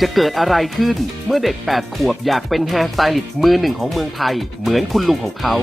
จะเกิดอะไรขึ้นเมื่อเด็ก 8 ขวบอยากเป็นแฮร์สไตลิสต์มือหนึ่งของเมืองไทย เหมือนคุณลุงของเขา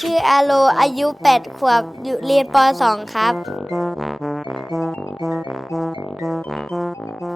ชื่ออาโลอายุ 8 ขวบอยู่เรียนป .2 ครับ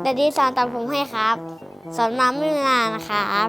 เดดดี้สอนตัดผมให้ครับ สอนมาไม่นานนะครับ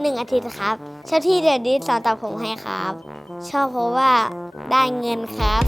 หนึ่งอาทิตย์ครับชอบที่เดดดี้สอนตัดผมให้ครับ ชอบเพราะว่าได้เงินครับ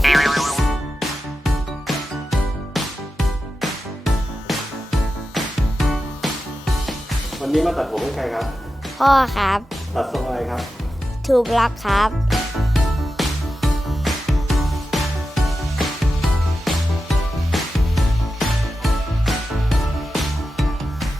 วันนี้มาตัดผมให้ใครครับ พ่อครับ ตัดทรงอะไรครับ ทูบลักครับ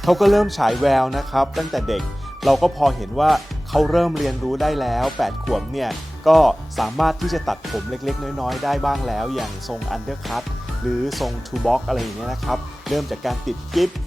เขาก็เริ่มฉายแววนะครับ ตั้งแต่เด็กเราก็พอเห็นว่าเขาเริ่มเรียนรู้ได้แล้ว 8 ขวบเนี่ย ก็สามารถที่จะตัดผมเล็กๆ น้อยๆ ได้บ้างแล้ว อย่างทรงอันเดอร์คัต หรือทรงทูบ็อกอะไรอย่างเงี้ยนะครับ เริ่มจากการติดกิฟต์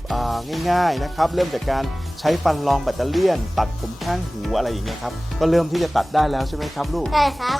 ง่ายๆนะครับ เริ่มจากการใช้ฟันรองแบตเตอเลี่ยน ตัดผมข้างหูอะไรอย่างเงี้ยครับ ก็เริ่มที่จะตัดได้แล้วใช่ไหมครับลูก ใช่ครับ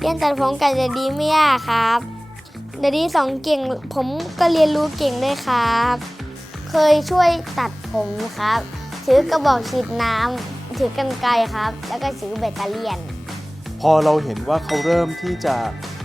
เรียนตัดผมกับเดดี้ไม่ยากครับเดดดี้สองเก่งผมก็เรียนรู้เก่งด้วยครับ เคยช่วยตัดผมครับ ถือกระบอกฉีดน้ำ ถือกันไกรครับ แล้วก็ถือแบตเตอเลี่ยน พอเราเห็นว่าเขาเริ่มที่จะ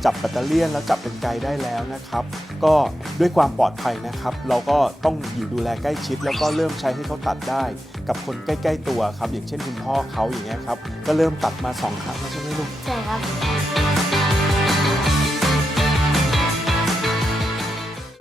จับแบตเตอเลี่ยนแล้วจับเป็นไกลได้แล้วนะครับ ก็ด้วยความปลอดภัยนะครับ เราก็ต้องอยู่ดูแลใกล้ชิด แล้วก็เริ่มใช้ให้เขาตัดได้ กับคนใกล้ ๆ ตัวครับ อย่างเช่นคุณพ่อเขาอย่างเงี้ยครับก็เริ่มตัดมาสองครั้งแล้วใช่ไหมลูกใช่ครับ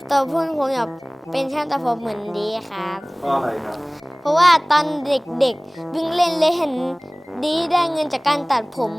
ตัวเพื่อนผมอยากเป็นช่างตัดผมเหมือนดีครับเพราะอะไรครับ เพราะว่าตอนเด็กๆ วิ่งเล่นเลยเห็นดีได้เงินจากการตัดผม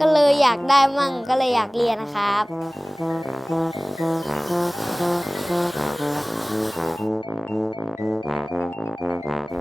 ก็เลยอยากได้มั่งก็เลยอยากเรียนนะครับ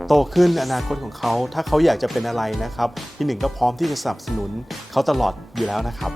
โตขึ้นอนาคตของเขา ถ้าเขาอยากจะเป็นอะไรนะครับ พี่หนึ่งก็พร้อมที่จะสนับสนุนเขาตลอดอยู่แล้วนะครับ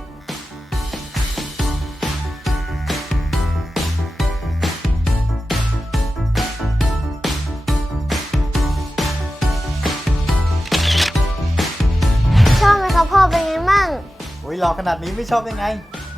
เป็นไงมั่งโอ้ยหล่อขนาดนี้ไม่ชอบยังไง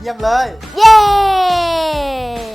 เยี่ยมเลย เย้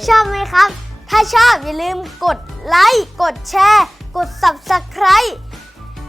ชอบไหมครับ ถ้าชอบอย่าลืมกดไลค์ กดแชร์ กด Subscribe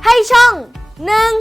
ให้ช่องหนึ่ง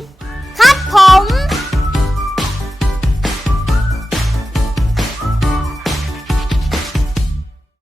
คัดผม